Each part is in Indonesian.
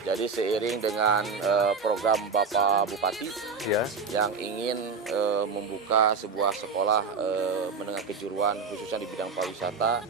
Jadi seiring dengan eh, program Bapak Bupati Ya. yang ingin eh, membuka sebuah sekolah eh, menengah kejuruan khususnya di bidang pariwisata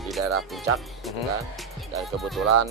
di daerah Puncak, gitu kan. Dan kebetulan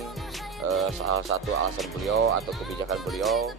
eh, salah satu alasan beliau atau kebijakan beliau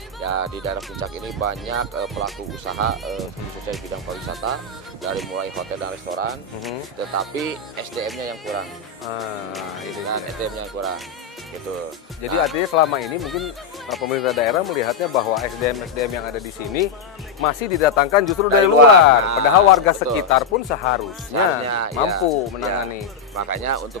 ya di daerah Puncak ini banyak eh, pelaku usaha eh, khususnya di bidang pariwisata dari mulai hotel dan restoran, Mhm. tetapi SDM-nya yang kurang. Ah, ini Nah. SDM-nya yang kurang. Gitu. Jadi Nah, artinya selama ini mungkin uh, pemerintah daerah melihatnya bahwa SDM SDM yang ada di sini masih didatangkan justru dari, Dari luar. luar. Nah, Padahal warga betul. sekitar pun seharusnya, Seharusnya, ya. mampu Ya. menangani. Makanya untuk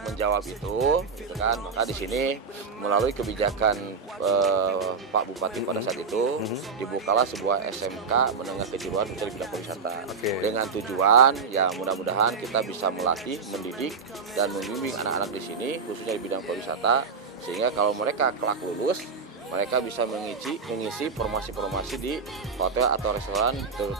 menjawab itu, gitu kan, maka di sini melalui kebijakan eh, Pak Bupati pada saat itu Mhm. dibukalah sebuah SMK menengah kejuruan di bidang pariwisata. Oke. Dengan tujuan ya mudah-mudahan kita bisa melatih, mendidik dan membimbing anak-anak di sini khususnya di bidang pariwisata sehingga kalau mereka kelak lulus mereka bisa mengisi mengisi formasi-formasi di hotel atau restoran ter-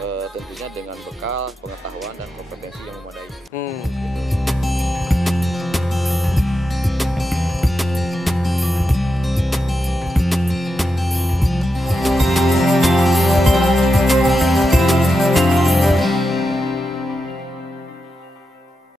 eh, tentunya dengan bekal pengetahuan dan kompetensi yang memadai. Hmm.